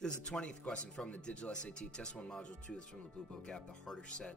This is the 20th question from the Digital SAT Test 1 Module 2. This is from the Blue Book app, the harder set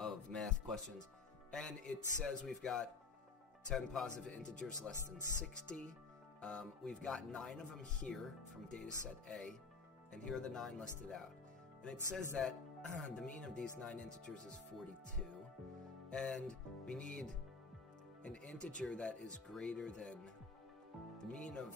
of math questions. And it says we've got 10 positive integers less than 60. Um, we've got nine of them here from data set A, and here are the nine listed out. And it says that the mean of these nine integers is 42, and we need an integer that is greater than the mean of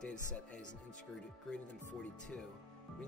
data set A is an integer greater than 42.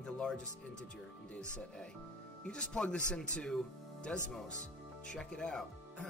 The largest integer in data set A. You just plug this into Desmos. Check it out.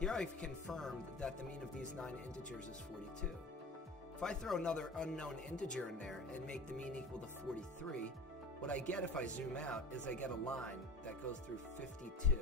Here I've confirmed that the mean of these nine integers is 42. If I throw another unknown integer in there and make the mean equal to 43, what I get if I zoom out is I get a line that goes through 52.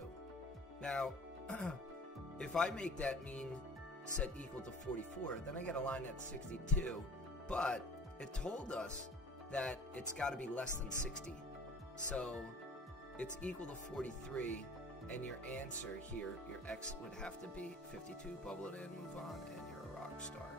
Now, if I make that mean set equal to 44, then I get a line at 62, but it told us that it's got to be less than 60. So it's equal to 43, and your answer here, your x would have to be 52. Bubble it in, move on, and you're a rock star.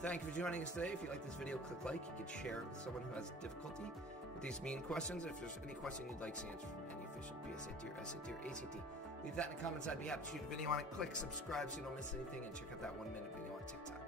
Thank you for joining us today. If you like this video, click like. You can share it with someone who has difficulty with these mean questions. If there's any question you'd like to answer from any official PSAT or SAT or ACT, leave that in the comments. I'd be happy to shoot a video on it. Click subscribe so you don't miss anything, and check out that one minute video on TikTok.